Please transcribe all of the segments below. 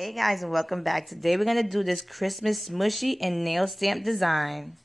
Hey guys and welcome back. Today we're going to do this Christmas smushy and nail stamp design.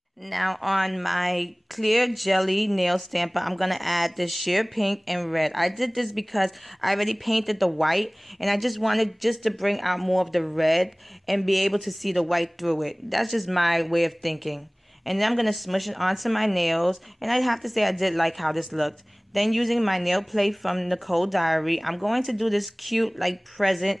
Now on my clear jelly nail stamper, I'm going to add the sheer pink and red. I did this because I already painted the white and I just wanted just to bring out more of the red and be able to see the white through it. That's just my way of thinking. And then I'm going to smush it onto my nails and I have to say I did like how this looked. Then using my nail plate from Nicole Diary, I'm going to do this cute like present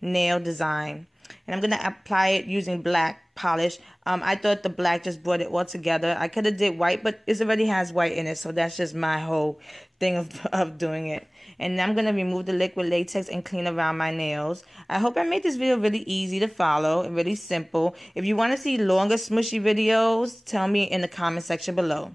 nail design. And I'm to apply it using black polish. Um, I thought the black just brought it all together. I could have did white, but it already has white in it. So that's just my whole thing of, of doing it. And I'm to remove the liquid latex and clean around my nails. I hope I made this video really easy to follow and really simple. If you want to see longer smushy videos, tell me in the comment section below.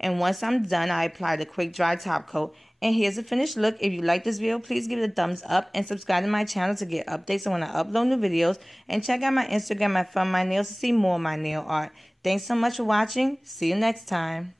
And once I'm done, I apply the quick dry top coat. And here's the finished look. If you like this video, please give it a thumbs up and subscribe to my channel to get updates on when I upload new videos. And check out my Instagram at Fun My Nails to see more of my nail art. Thanks so much for watching. See you next time.